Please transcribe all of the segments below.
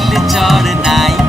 দিলে চড় নাই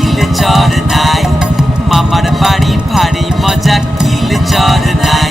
কিলে চর নাই। মামার বাড়ি ভারী মজা কিলে চর নাই।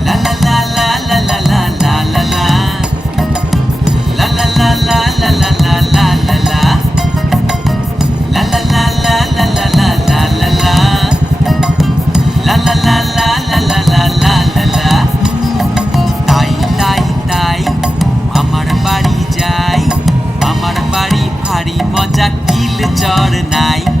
Join tonight.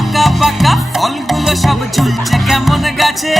পাকা পাকা ফলগুলো সব ঝুলছে কেমন গাছে?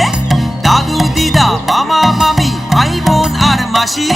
দাদু, দিদা, মামা, মামি, ভাই, বোন আর মাসি,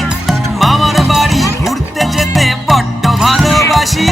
মামার বাড়ি ঘুরতে যেতে বড্ড ভালোবাসি।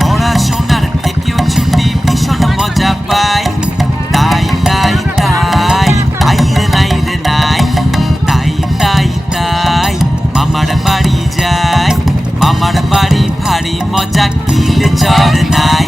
পড়াশোনার থেকেও ছুটি ভীষণ মজা পাই। তাই তাই তাই নাই তাই তাই তাই, মামার বাড়ি মামার বাড়ি মজা, কিল চর নাই।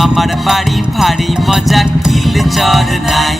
মামার বাড়ি ভারী মজা কিল চর নাই।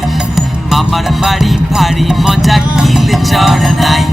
মামার বাড়ি ভারী মজা কিল চর নাই।